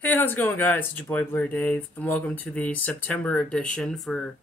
Hey, how's it going, guys? It's your boy Blu-ray Dave, and welcome to the September edition for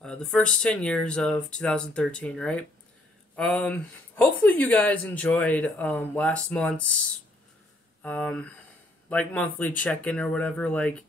uh, the first 10 years of 2013, right? Um, hopefully, you guys enjoyed um, last month's um, like monthly check in or whatever. Like,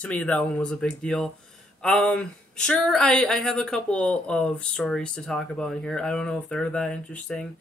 to me, that one was a big deal. Um, sure, I, I have a couple of stories to talk about in here. I don't know if they're that interesting,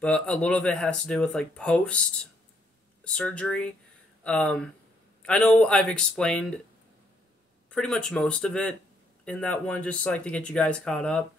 but a little of it has to do with like post surgery um, I know I've explained pretty much most of it in that one, just like to get you guys caught up,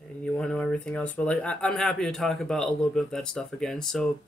and you want to know everything else. But like, I- I'm happy to talk about a little bit of that stuff again. So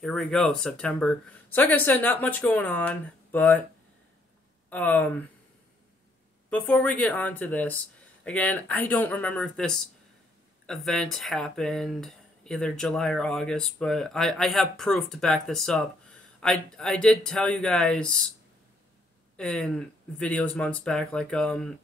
here we go, September. So like I said, not much going on, but um, before we get on to this, again, I don't remember if this event happened either July or August, but I, I have proof to back this up. I I did tell you guys in videos months back, like um,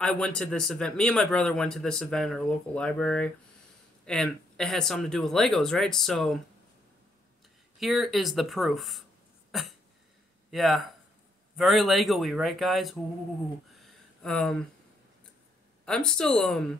I went to this event. Me and my brother went to this event at our local library, and it had something to do with Legos, right? So here is the proof. yeah, very Lego-y, right, guys? Ooh. Um, I'm still um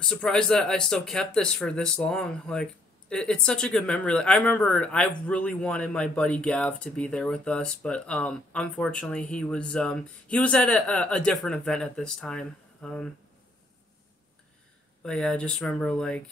surprised that I still kept this for this long. Like it's such a good memory. Like, I remember I really wanted my buddy Gav to be there with us, but um, unfortunately he was um, he was at a, a, different event at this time. Um, but yeah, I just remember like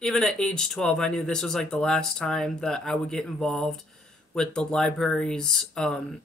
even at age twelve, I knew this was like the last time that I would get involved with the library's um,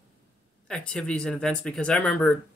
activities and events because I remember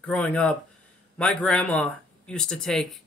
growing up, my grandma used to take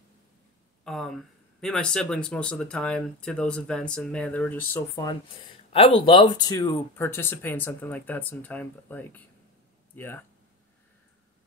um, me and my siblings most of the time to those events, and man, they were just so fun. I would love to participate in something like that sometime, but like, yeah.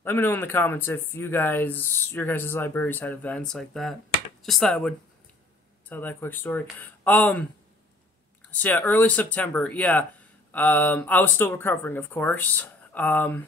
Let me know in the comments if you guys, your guys' libraries had events like that. Just thought I would tell that quick story. Um, so yeah, early September, yeah. Um, I was still recovering, of course. Um,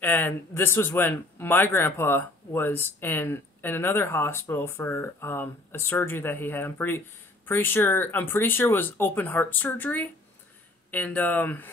and this was when my grandpa was in in another hospital for um, a surgery that he had. I'm pretty pretty sure I'm pretty sure was open heart surgery, and um,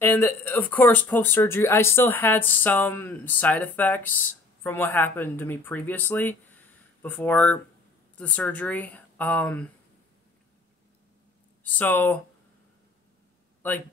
and of course post surgery I still had some side effects from what happened to me previously before the surgery. Um, so like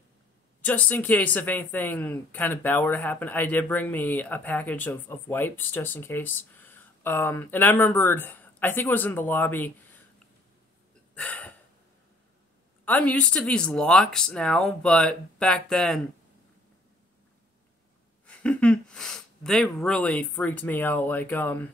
just in case if anything kind of bad were to happen, I did bring me a package of, of wipes just in case. Um, and I remembered, I think it was in the lobby. I'm used to these locks now, but back then, they really freaked me out. Like, um,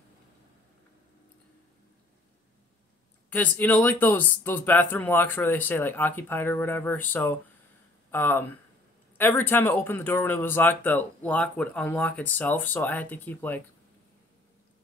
because you know, like those those bathroom locks where they say like occupied or whatever. So, um, every time I opened the door when it was locked, the lock would unlock itself. So I had to keep like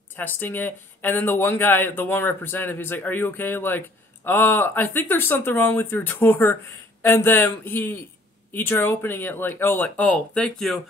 testing it. And then the one guy, the one representative, he's like, "Are you okay?" Like, uh, I think there's something wrong with your door. And then he he tried opening it like, oh, like, oh, thank you.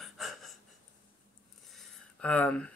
um.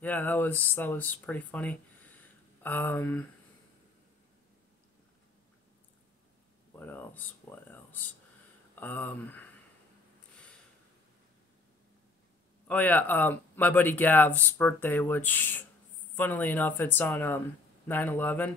Yeah, that was that was pretty funny. Um. What else? What else? Um, oh yeah, um, my buddy Gav's birthday, which, funnily enough, it's on um 9/11.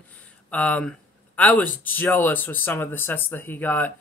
Um, I was jealous with some of the sets that he got.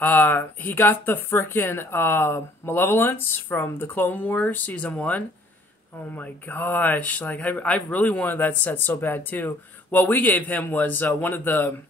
Uh, he got the frickin' uh, Malevolence from the Clone Wars season one. Oh my gosh! Like I, I really wanted that set so bad too. What we gave him was uh, one of the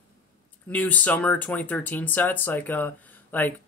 new summer 2013 sets, like uh, like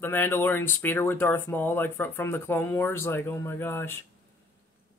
the Mandalorian speeder with Darth Maul, like from from the Clone Wars. Like, oh my gosh,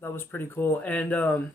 that was pretty cool. And um,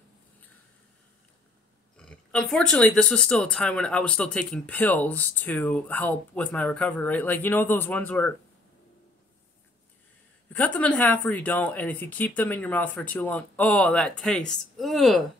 unfortunately, this was still a time when I was still taking pills to help with my recovery. Right, like you know those ones where you cut them in half or you don't, and if you keep them in your mouth for too long, oh, that taste, ugh.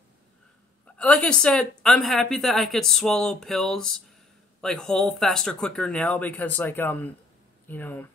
Like I said, I'm happy that I could swallow pills like whole faster, quicker now because like um, you know,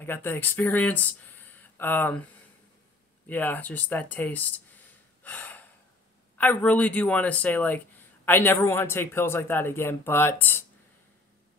I got the experience. Um, yeah, just that taste. I really do want to say like I never want to take pills like that again, but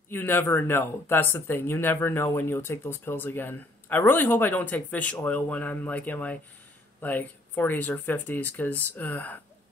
you never know. That's the thing. You never know when you'll take those pills again. I really hope I don't take fish oil when I'm like in my like 40s or 50s cuz uh,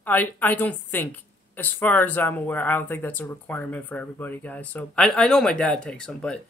I I don't think as far as I'm aware, I don't think that's a requirement for everybody, guys. So I I know my dad takes them, but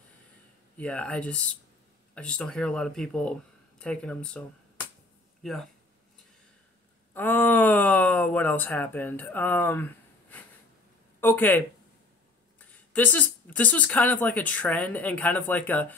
yeah, I just I just don't hear a lot of people taking them, so yeah. Oh, what else happened? Um okay. This is this was kind of like a trend and kind of like a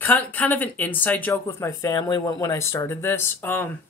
kind kind of an inside joke with my family when when I started this. Um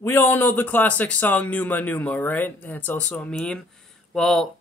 we all know the classic song Numa Numa, right? And it's also a meme. Well,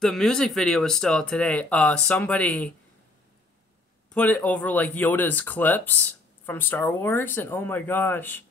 the music video is still today. Uh somebody put it over like Yoda's clips from Star Wars and oh my gosh.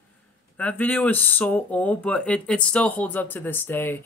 That video is so old, but it, it still holds up to this day.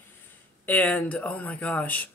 And oh my gosh.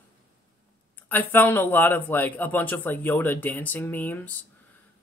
I found a lot of like a bunch of like Yoda dancing memes.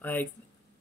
Like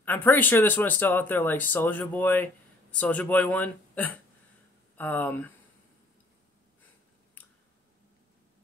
I'm pretty sure this one is still out there like Soldier Boy, Soldier Boy one. um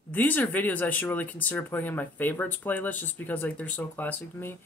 These are videos I should really consider putting in my favorites playlist just because like they're so classic to me.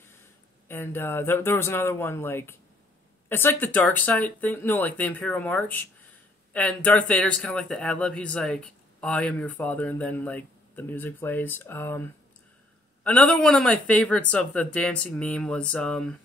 And uh there, there was another one like it's like the dark side thing, no, like the Imperial March. And Darth Vader's kind of like the ad lib. He's like, I am your father, and then like the music plays. Um, another one of my favorites of the dancing meme was um,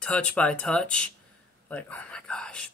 Touch by Touch. Like, oh my gosh.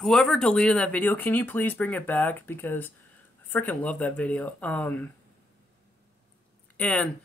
Whoever deleted that video, can you please bring it back? Because I freaking love that video. Um, and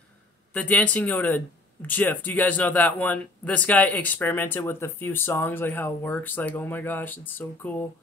the Dancing Yoda GIF. Do you guys know that one? This guy experimented with a few songs, like how it works. Like, oh my gosh, it's so cool.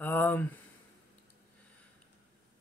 Um,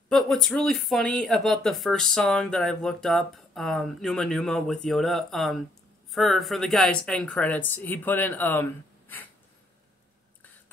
but what's really funny about the first song that I've looked up, um, Numa Numa with Yoda, um, for for the guy's end credits, he put in um,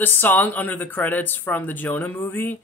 the song under the credits from the Jonah movie,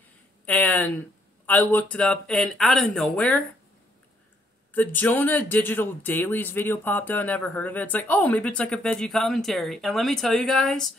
and I looked it up, and out of nowhere, the Jonah Digital Dailies video popped out. Never heard of it. It's like, oh, maybe it's like a veggie commentary. And let me tell you guys,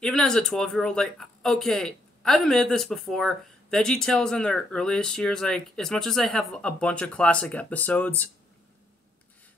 even as a 12 year old, like, okay, I've admitted this before. Veggie Tales in their earliest years, like, as much as they have a bunch of classic episodes,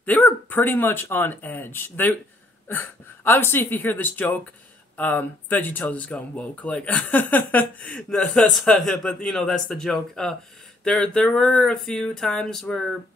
they were pretty much on edge. They, obviously, if you hear this joke, um, Veggie Tales has gone woke. Like, that's not it, but you know, that's the joke. Uh, there, there were a few times where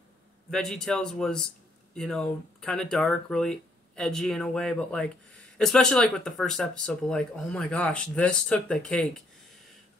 Veggie Tales was, you know, kind of dark, really edgy in a way, but like, especially like with the first episode, but like, oh my gosh, this took the cake.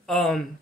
Um,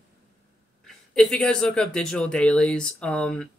if you guys look up digital dailies, um,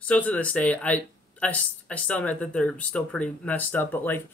still to this day, I, I, I still admit that they're still pretty messed up, but like,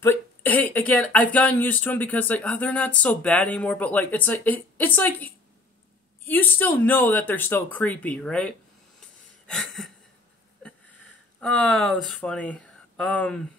but hey, again, I've gotten used to them because like, oh, they're not so bad anymore, but like, it's like, it, it's like, you still know that they're still creepy, right? oh, it was funny. Um,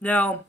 Now,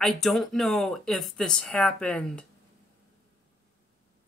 I don't know if this happened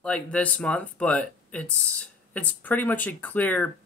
like this month, but it's it's pretty much a clear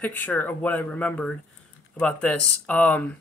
picture of what I remembered about this. Um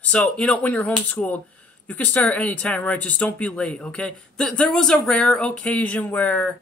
so, you know, when you're homeschooled, you can start any time, right? Just don't be late, okay? Th- there was a rare occasion where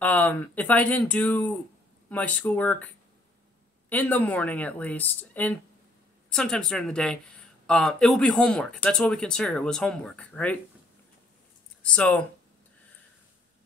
um if I didn't do my schoolwork in the morning at least, and sometimes during the day, uh, it will be homework. That's what we consider it was homework, right? So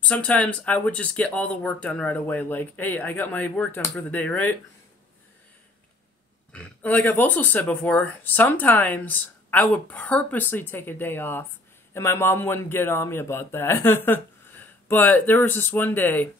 sometimes I would just get all the work done right away. Like, hey, I got my work done for the day, right? Like I've also said before, sometimes I would purposely take a day off, and my mom wouldn't get on me about that. but there was this one day,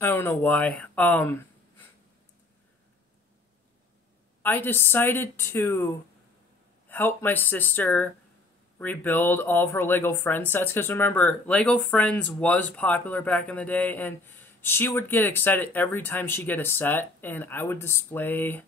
I don't know why. Um, I decided to help my sister rebuild all of her Lego Friends sets. Because remember, Lego Friends was popular back in the day, and she would get excited every time she get a set, and I would display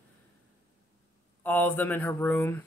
all of them in her room,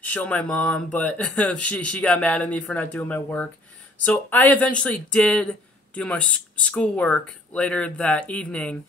show my mom, but she she got mad at me for not doing my work. So I eventually did do my schoolwork later that evening,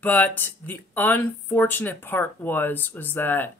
but the unfortunate part was was that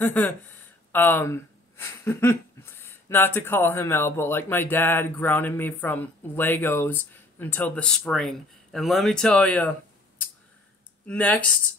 um, not to call him out, but like my dad grounded me from Legos until the spring. And let me tell you, next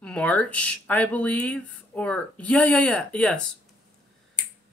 March, I believe, or yeah, yeah, yeah, yes,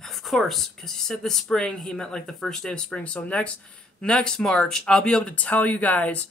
of course, because he said the spring, he meant like the first day of spring. So next next March, I'll be able to tell you guys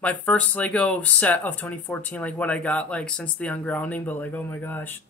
my first Lego set of 2014, like what I got like since the ungrounding. But like, oh my gosh,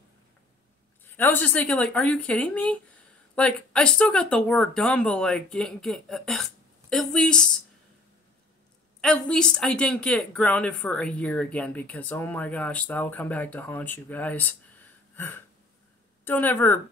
and I was just thinking, like, are you kidding me? Like, I still got the work done, but like, get, get, at least at least I didn't get grounded for a year again because oh my gosh, that will come back to haunt you guys. Don't ever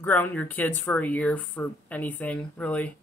ground your kids for a year for anything, really.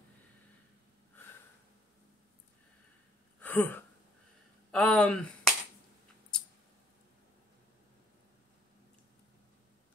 um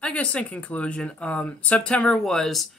I guess in conclusion, um September was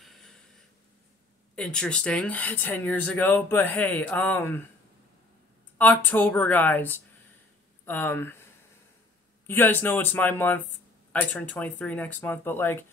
interesting 10 years ago, but hey, um October, guys. Um, you guys know it's my month. I turn 23 next month, but like,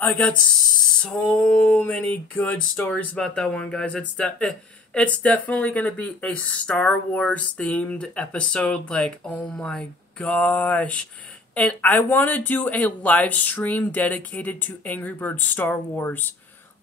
I got so many good stories about that one, guys. It's de- it's definitely gonna be a Star Wars themed episode. Like, oh my gosh. And I want to do a live stream dedicated to Angry Birds Star Wars.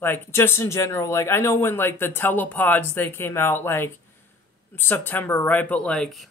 Like, just in general. Like, I know when, like, the telepods, they came out, like, September, right? But like,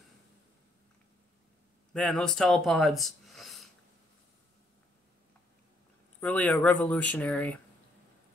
man, those telepods really a revolutionary.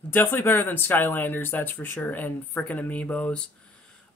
Definitely better than Skylanders, that's for sure, and freaking amiibos.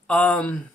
Um,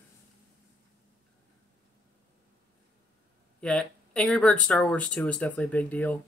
yeah, Angry Birds Star Wars 2 is definitely a big deal.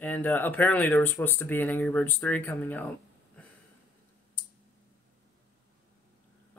And uh, apparently there was supposed to be an Angry Birds 3 coming out.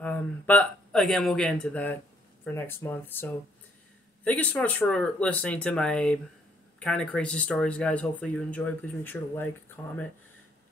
Um, but again, we'll get into that for next month. So thank you so much for listening to my kind of crazy stories, guys. Hopefully you enjoy. Please make sure to like, comment,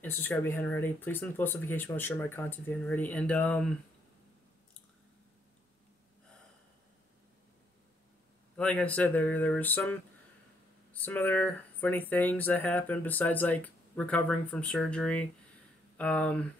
and subscribe if you haven't already. Please turn the post notification bell, share my content if you haven't already. And um, like I said, there there was some some other funny things that happened besides like recovering from surgery. Um,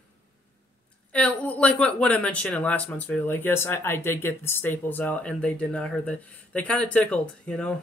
and like what what I mentioned in last month's video, like yes, I, I did get the staples out, and they did not hurt. They they kind of tickled, you know.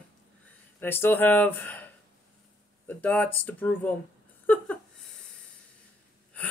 And I still have the dots to prove them.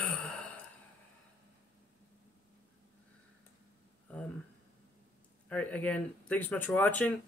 um. All right. Again, thanks so much for watching,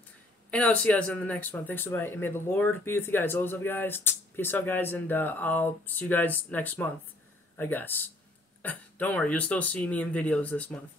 and I'll see you guys in the next one. Thanks so much, and may the Lord be with you guys. Always love you guys. Peace out, guys, and uh, I'll see you guys next month. I guess. Don't worry, you'll still see me in videos this month.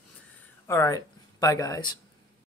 Alright, bye guys.